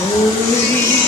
Holy